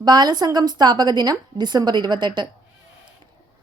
ബാലസംഘം സ്ഥാപക ദിനം ഡിസംബർ ഇരുപത്തെട്ട്.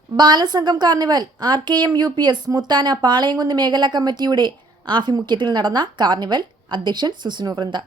Balasangham carnival R K M U P S Muthana Palayamkunnu മേഖലാ കമ്മിറ്റിയുടെ ആഭിമുഖ്യത്തിൽ നടന്ന കാർണിവൽ അധ്യക്ഷൻ സുസിനു വൃന്ദ.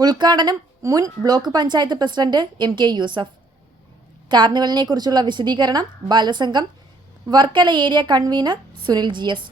ഉദ്ഘാടനം മുൻ block panchayat president M K Yusuf. കാർണിവലിനെ കുറിച്ചുള്ള വിശദീകരണം Balasangham Varkala area convener Sunil G S.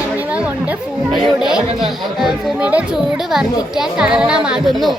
എന്നിവ കൊണ്ട് ഭൂമിയുടെ ഭൂമിയുടെ ചൂട് വർദ്ധിക്കാൻ കാരണമാകുന്നു.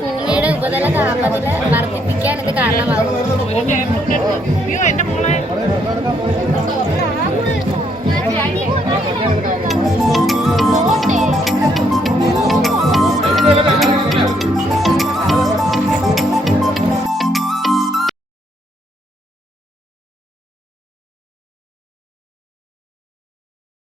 ഭൂമിയുടെ ഉപതല താപനില വർദ്ധിപ്പിക്കാൻ ഇത് കാരണമാകുന്നു.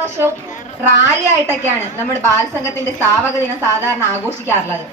വർഷവും റാലി ആയിട്ടൊക്കെയാണ് നമ്മുടെ ബാലസംഘത്തിന്റെ സ്ഥാപക ദിനം സാധാരണ ആഘോഷിക്കാറുള്ളത്.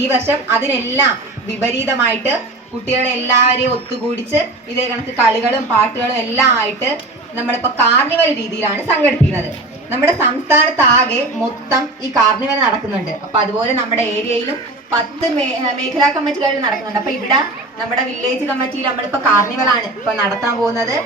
ഈ വർഷം അതിനെല്ലാം വിപരീതമായിട്ട് കുട്ടികളെ എല്ലാവരെയും ഒത്തുകൂടിച്ച് ഇതേ കണക്ക് കളികളും പാട്ടുകളും എല്ലാം ആയിട്ട് നമ്മളിപ്പോ കാർണിവൽ രീതിയിലാണ് സംഘടിപ്പിക്കുന്നത്. നമ്മുടെ സംസ്ഥാനത്താകെ മൊത്തം ഈ കാർണിവൽ നടക്കുന്നുണ്ട്. അപ്പൊ അതുപോലെ നമ്മുടെ ഏരിയയിലും പത്ത് മേഖലാ കമ്മിറ്റികളിൽ നടക്കുന്നുണ്ട്. അപ്പൊ ഇവിടെ നമ്മുടെ വില്ലേജ് കമ്മിറ്റിയിൽ നമ്മളിപ്പോ കാർണിവലാണ് ഇപ്പൊ നടത്താൻ പോകുന്നത്.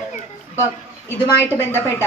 ഇപ്പൊ ഇതുമായിട്ട് ബന്ധപ്പെട്ട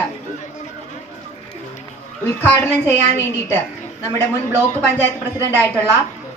ഉദ്ഘാടനം ചെയ്യാൻ വേണ്ടിയിട്ട് നമ്മുടെ മുൻ ബ്ലോക്ക് പഞ്ചായത്ത് പ്രസിഡന്റ് ആയിട്ടുള്ള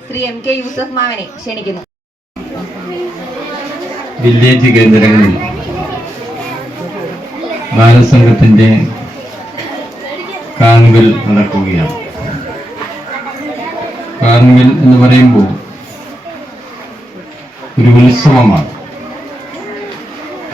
ശ്രീ എം കെ യൂസഫ് മാവനെ ക്ഷണിക്കുന്നു. വില്ലേജ് കേന്ദ്രങ്ങളിൽ ബാലസംഘത്തിന്റെ കാർണിവൽ നടക്കുകയാണ്. കാർണിവൽ എന്ന് പറയുമ്പോൾ ഒരു ഉത്സവമാണ്.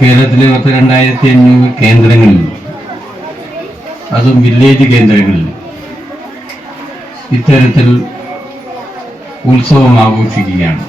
കേരളത്തിലെ പത്ത് രണ്ടായിരത്തി അഞ്ഞൂറ് കേന്ദ്രങ്ങളിൽ അതും വില്ലേജ് കേന്ദ്രങ്ങളിൽ ഇത്തരത്തിൽ ഉത്സവം ആഘോഷിക്കുകയാണ്.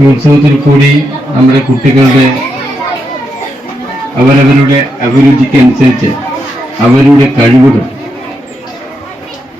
ഈ ഉത്സവത്തിൽ കൂടി നമ്മുടെ കുട്ടികളുടെ അവരവരുടെ അഭിരുചിക്കനുസരിച്ച് അവരുടെ കഴിവുകൾ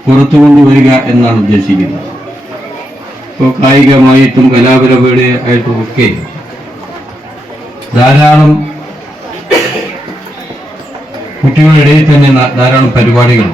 പുറത്തു കൊണ്ടുവരിക എന്നാണ് ഉദ്ദേശിക്കുന്നത്. ഇപ്പോൾ കായികമായിട്ടും കലാപരമായിട്ടും ഒക്കെ ധാരാളം കുട്ടികളുടെ ഇടയിൽ തന്നെ ധാരാളം പരിപാടികൾ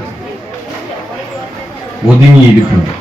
ഒതുങ്ങിയിരിപ്പുണ്ട്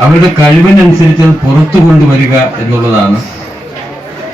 അവരുടെ കഴിവിനനുസരിച്ച് അത് പുറത്തു കൊണ്ടുവരിക എന്നുള്ളതാണ്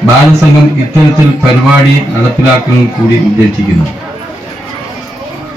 ബാലസംഘം ഇത്തരത്തിൽ പരിപാടി നടപ്പിലാക്കാൻ കൂടി ഉദ്ദേശിക്കുന്നത്.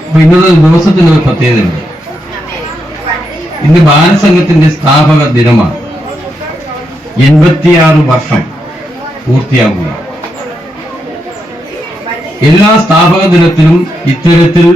അപ്പൊ ഇന്നത്തെ ദിവസത്തിന് ഒരു പ്രത്യേകതയുണ്ട്. ഇന്ന് ബാലസംഘത്തിന്റെ സ്ഥാപക ദിനമാണ്. എൺപത്തിയാറ് വർഷം പൂർത്തിയാകുക എല്ലാ സ്ഥാപക ദിനത്തിലും ഇത്തരത്തിൽ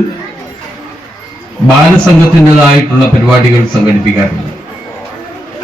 ബാലസംഘത്തിന്റെതായിട്ടുള്ള പരിപാടികൾ സംഘടിപ്പിക്കാറുണ്ട്.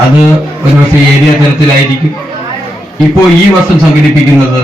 അത് ഒരുപക്ഷെ ഏരിയ തലത്തിലായിരിക്കും. ഇപ്പോൾ ഈ വർഷം സംഘടിപ്പിക്കുന്നത്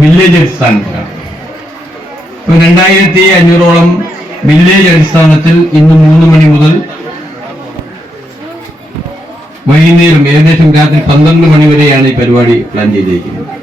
വില്ലേജ് അടിസ്ഥാനത്തിലാണ്. ഇപ്പൊ രണ്ടായിരത്തി അഞ്ഞൂറോളം വില്ലേജ് അടിസ്ഥാനത്തിൽ ഇന്ന് മൂന്ന് മണി മുതൽ വൈകുന്നേരം ഏകദേശം രാത്രി പന്ത്രണ്ട് മണി വരെയാണ് ഈ പരിപാടി പ്ലാൻ ചെയ്തിരിക്കുന്നത്.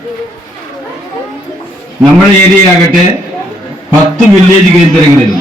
നമ്മുടെ ഏരിയയിലാകട്ടെ പത്ത് വില്ലേജ് കേന്ദ്രങ്ങളിൽ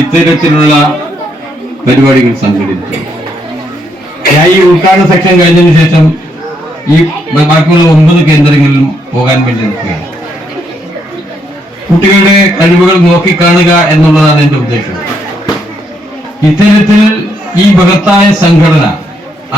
ഇത്തരത്തിലുള്ള പരിപാടികൾ സംഘടിപ്പിച്ചു. ഞാൻ ഈ ഉദ്ഘാടന സെക്ഷൻ കഴിഞ്ഞതിന് ശേഷം ഈ ബാക്കിയുള്ള ഒമ്പത് കേന്ദ്രങ്ങളിലും പോകാൻ വേണ്ടി നിൽക്കുകയാണ്. കുട്ടികളുടെ കഴിവുകൾ നോക്കിക്കാണുക എന്നുള്ളതാണ് എന്റെ ഉദ്ദേശം. ഇത്തരത്തിൽ ഈ ബൃഹത്തായ സംഘടന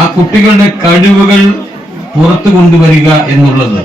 ആ കുട്ടികളുടെ കഴിവുകൾ പുറത്തു കൊണ്ടുവരിക എന്നുള്ളത്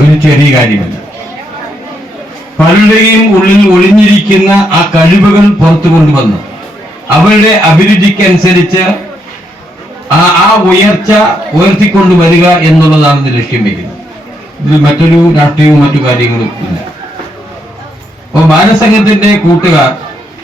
ഒരു ചെറിയ കാര്യമല്ല. പലരുടെയും ഉള്ളിൽ ഒളിഞ്ഞിരിക്കുന്ന ആ കഴിവുകൾ പുറത്തു കൊണ്ടുവന്ന്. അവരുടെ അഭിരുചിക്കനുസരിച്ച് ആ ആ ഉയർച്ച ഉയർത്തിക്കൊണ്ടു വരിക എന്നുള്ളതാണ് ഇത് ലക്ഷ്യം വയ്ക്കുന്നത് ഇതിൽ മറ്റൊരു രാഷ്ട്രീയവും മറ്റു കാര്യങ്ങളും ഇല്ല. അപ്പൊ ബാലസംഘത്തിന്റെ കൂട്ടുകാർ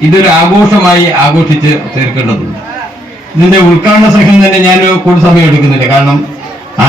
ഇതൊരു ആഘോഷമായി ആഘോഷിച്ച് തീർക്കേണ്ടതുണ്ട്. ഇതിന്റെ ഉദ്ഘാടന സംഘം തന്നെ ഞാൻ കൂടുതൽ സമയം എടുക്കുന്നില്ല. കാരണം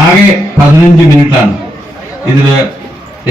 ആകെ പതിനഞ്ച് മിനിറ്റാണ് ഇതിൽ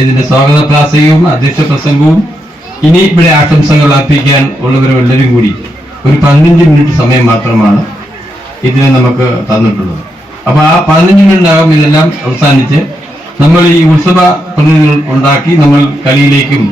ഇതിന്റെ സ്വാഗത പ്രാസയും അധ്യക്ഷ പ്രസംഗവും. ഇനി ഇവിടെ ആശംസകൾ അർപ്പിക്കാൻ ഉള്ളവരും എല്ലാവരും കൂടി ഒരു പതിനഞ്ച് മിനിറ്റ് സമയം മാത്രമാണ് ഇതിനെ നമുക്ക് തന്നിട്ടുള്ളത്. അപ്പൊ ആ പതിനഞ്ച് മിനിറ്റിനകം ഇതെല്ലാം അവസാനിച്ച് നമ്മൾ ഈ ഉത്സവ പ്രതിനിധികൾ ഉണ്ടാക്കി നമ്മൾ കളിയിലേക്കും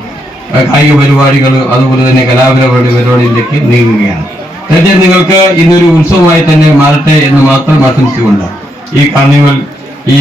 കായിക പരിപാടികൾ അതുപോലെ തന്നെ കലാപരപാടി പരിപാടിയിലേക്ക് നീങ്ങുകയാണ്. തീർച്ചയായും നിങ്ങൾക്ക് ഇന്നൊരു ഉത്സവമായി തന്നെ മാറട്ടെ എന്ന് മാത്രം ആശംസിച്ചുകൊണ്ട് ഈ കാർണിവൽ ഈ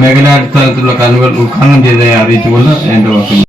മേഖലാടിസ്ഥാനത്തിലുള്ള കഥകൾ ഉദ്ഘാടനം ചെയ്തതായി അറിയിച്ചുകൊണ്ട് എന്റെ വാക്കുകൾ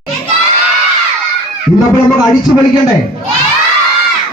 ഇന്നപ്പോൾ നമുക്ക് അടിച്ചു പൊളിക്കണ്ടേ?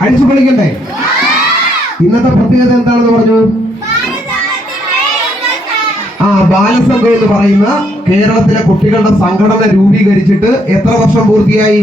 അടിച്ചു പൊളിക്കണ്ടേ? ഇന്നത്തെ പ്രത്യേകത എന്താണെന്ന് പറഞ്ഞു? ആ ബാലസംഘം എന്ന് പറയുന്ന കേരളത്തിലെ കുട്ടികളുടെ സംഘടന രൂപീകരിച്ചിട്ട് എത്ര വർഷം പൂർത്തിയായി?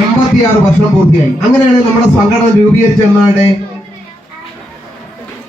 എൺപത്തിയാറ് വർഷം പൂർത്തിയായി. അങ്ങനെയാണ് നമ്മുടെ സംഘടന രൂപീകരിച്ച എന്നാടെ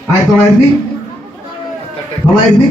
ആയിരത്തി തൊള്ളായിരത്തി? തൊള്ളായിരത്തി?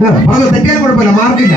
പറഞ്ഞു തെറ്റിയാലും കുഴപ്പമില്ല മാർക്കില്ല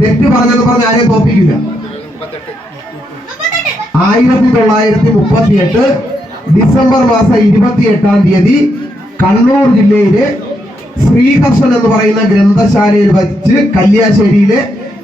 തെറ്റ് പറഞ്ഞെന്ന് പറഞ്ഞ് ആരെയും തോപ്പിക്കില്ല ആയിരത്തി തൊള്ളായിരത്തി മുപ്പത്തി എട്ട് ഡിസംബർ മാസം ഇരുപത്തി എട്ടാം തീയതി കണ്ണൂർ ജില്ലയിലെ ശ്രീകൃഷ്ണൻ എന്ന് പറയുന്ന ഗ്രന്ഥശാലയിൽ വച്ച് കല്യാശ്ശേരിയിലെ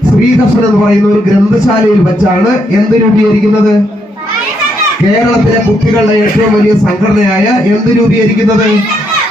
ശ്രീകൃഷ്ണൻ എന്ന് പറയുന്ന ഒരു ഗ്രന്ഥശാലയിൽ വെച്ചാണ് എന്ത് രൂപീകരിക്കുന്നത്? കേരളത്തിലെ കുട്ടികളുടെ ഏറ്റവും വലിയ സംഘടനയായ എന്ത് രൂപീകരിക്കുന്നത്?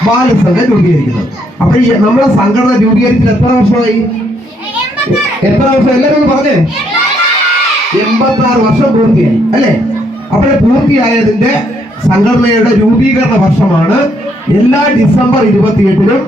ബാലസംഘം രൂപീകരിക്കുന്നത്. അപ്പൊ ഈ നമ്മുടെ സംഘടന രൂപീകരിച്ചിട്ട് എത്ര വർഷമായി? എത്ര വർഷം? എല്ലാവരും ഒന്ന് പറഞ്ഞേ. എൺപത്തി ആറ് വർഷം പൂർത്തിയായി അല്ലെ? അപ്പോൾ പൂർത്തിയായതിന്റെ സംഘടനയുടെ രൂപീകരണ വർഷമാണ് എല്ലാ ഡിസംബർ ഇരുപത്തിയെട്ടിനും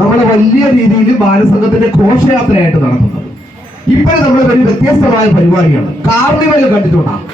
നമ്മൾ വലിയ രീതിയിൽ ബാലസംഘത്തിന്റെ ഘോഷയാത്രയായിട്ട് നടത്തുന്നത്. ഇപ്പോഴും നമ്മൾ ഒരു വ്യത്യസ്തമായ പരിപാടിയാണ്. കാർണിവൽ കണ്ടിട്ടുണ്ടാകും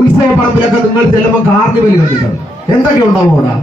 ഉത്സവ പറമ്പിലൊക്കെ നിങ്ങൾ ചെല്ലുമ്പോൾ കാർണിവൽ കണ്ടിട്ടുണ്ട്. എന്തൊക്കെ ഉണ്ടാവും അവിടെ?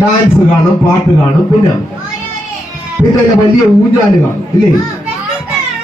ഡാൻസ് കാണും പാട്ട് കാണും പിന്നെ പിന്നെ വലിയ ഊഞ്ഞാൽ കാണും ഇല്ലേ?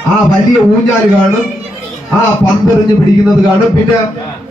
ആ വലിയ ഊഞ്ഞാൽ കാണും ആ പന്തെറിഞ്ഞ് പിടിക്കുന്നത് കാണും പിന്നെ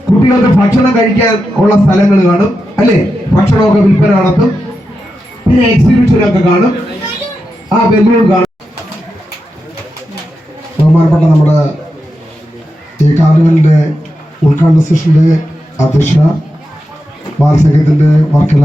കുട്ടികൾക്ക് ഭക്ഷണം കഴിക്കാൻ ഉള്ള സ്ഥലങ്ങൾ കാണും അല്ലേ? ഭക്ഷണമൊക്കെ വിൽപ്പന നടത്തും പിന്നെ എക്സിബിഷൻ ഒക്കെ കാണും ആ ബലൂൺ കാണും. ബഹുമാനപ്പെട്ട നമ്മുടെ ഈ കാർണിവലിന്റെ ഉദ്ഘാടന സെഷന്റെ അധ്യക്ഷ ബാലസംഘത്തിന്റെ വർക്കല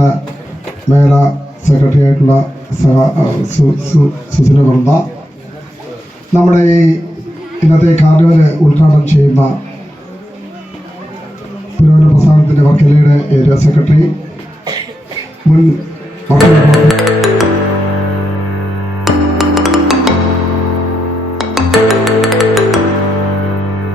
മേഖല സെക്രട്ടറി ആയിട്ടുള്ള സഹ- സുസിന വൃന്ദ. നമ്മുടെ ഈ ഇന്നത്തെ കാർണിവൽ ഉദ്ഘാടനം ചെയ്യുന്ന പുരോഗമന പ്രസ്ഥാനത്തിന്റെ വർക്കലയുടെ ഏരിയ സെക്രട്ടറി മുൻ Varkala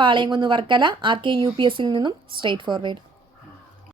Palayamkunnu Varkala R K U P എസിൽ നിന്നും സ്ട്രേറ്റ് ഫോർവേഡ്.